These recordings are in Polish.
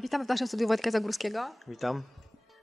Witamy w naszym studiu Wojtka Zagórskiego. Witam.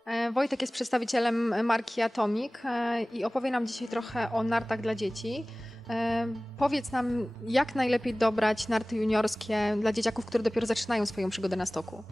E, Wojtek jest przedstawicielem marki Atomic e, i opowie nam dzisiaj trochę o nartach dla dzieci. E, Powiedz nam, jak najlepiej dobrać narty juniorskie dla dzieciaków, które dopiero zaczynają swoją przygodę na stoku.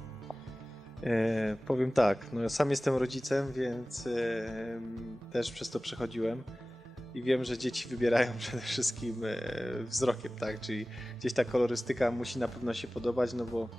E, powiem tak, no, sam jestem rodzicem, więc e, też przez to przechodziłem i wiem, że dzieci wybierają przede wszystkim e, wzrokiem, tak? Czyli gdzieś ta kolorystyka musi na pewno się podobać, no bo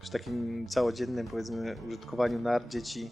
przy takim całodziennym, powiedzmy, użytkowaniu nart dzieci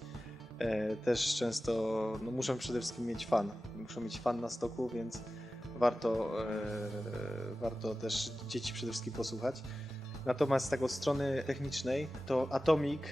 e, też często no, muszą przede wszystkim mieć fan. Muszą mieć fan na stoku, więc warto, e, warto też dzieci przede wszystkim posłuchać. Natomiast tak od strony technicznej, to Atomic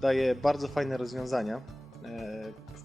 daje bardzo fajne rozwiązania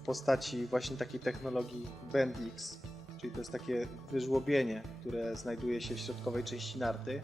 w postaci właśnie takiej technologii BendX, czyli to jest takie wyżłobienie, które znajduje się w środkowej części narty,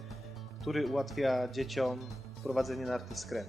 który ułatwia dzieciom wprowadzenie narty w skręt.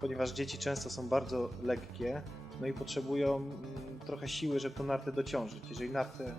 Ponieważ dzieci często są bardzo lekkie, no i potrzebują mm, trochę siły, żeby tą nartę dociążyć. Jeżeli nartę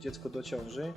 dziecko dociąży,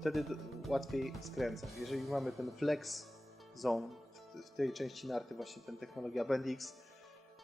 wtedy łatwiej skręca. Jeżeli mamy ten flex zone w- tej części narty, właśnie ten technologia BendX,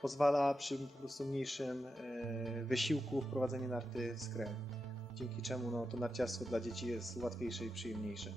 pozwala przy po prostu mniejszym e, wysiłku wprowadzenie narty w skręt. Dzięki czemu no, to narciarstwo dla dzieci jest łatwiejsze i przyjemniejsze.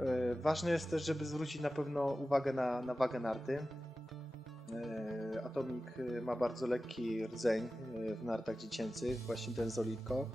E, Ważne jest też, żeby zwrócić na pewno uwagę na, na wagę narty. E, Atomic e, ma bardzo lekki rdzeń w nartach dziecięcych, właśnie benzolitko.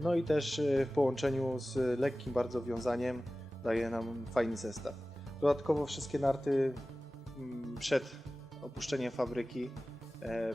No i też w połączeniu z lekkim bardzo wiązaniem daje nam fajny zestaw. Dodatkowo wszystkie narty mm, przed opuszczeniem fabryki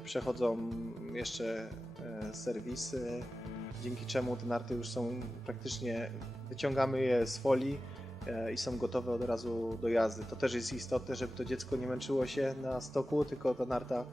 przechodzą jeszcze e, serwis, e, dzięki czemu te narty już są praktycznie, wyciągamy je z folii e, i są gotowe od razu do jazdy. To też jest istotne, żeby to dziecko nie męczyło się na stoku, tylko ta narta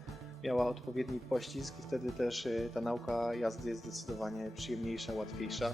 miała odpowiedni pościsk i wtedy też e, ta nauka jazdy jest zdecydowanie przyjemniejsza, łatwiejsza.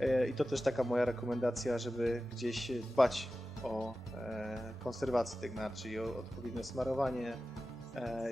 E, I to też taka moja rekomendacja, żeby gdzieś dbać o e, konserwację tych nart, czyli o odpowiednie smarowanie, e,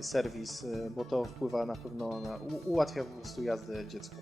serwis, e, bo to wpływa na pewno na, ułatwia po prostu jazdę dziecku.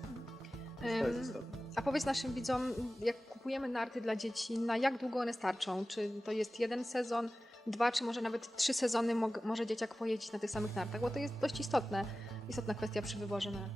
To jest Em, istotne. A powiedz naszym widzom, jak kupujemy narty dla dzieci, na jak długo one starczą? Czy to jest jeden sezon, dwa, czy może nawet trzy sezony może dzieciak pojeździć na tych samych nartach? Bo to jest dość istotne, istotna kwestia przy wyborze nart.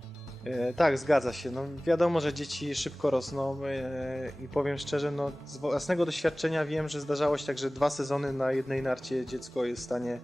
E, Tak, zgadza się. No, wiadomo, że dzieci szybko rosną e, i powiem szczerze, no, z własnego doświadczenia wiem, że zdarzało się tak, że dwa sezony na jednej narcie dziecko jest w stanie e,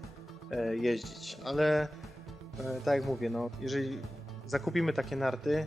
jeździć, ale e, tak jak mówię, no, jeżeli zakupimy takie narty,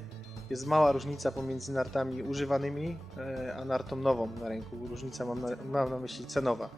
jest mała różnica pomiędzy nartami używanymi e, a nartą nową na rynku. Różnica mam na, mam na myśli cenowa.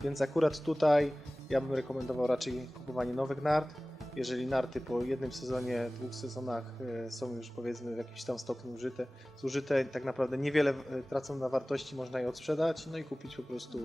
Więc akurat tutaj ja bym rekomendował raczej kupowanie nowych nart, jeżeli narty po jednym sezonie, dwóch sezonach e, są już powiedzmy w jakimś tam stopniu użyte, zużyte, tak naprawdę niewiele e, tracą na wartości, można je odsprzedać, no i kupić po prostu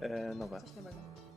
e, nowe.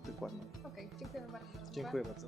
Dokładnie. Okej, dziękujemy bardzo. Dziękuję bardzo.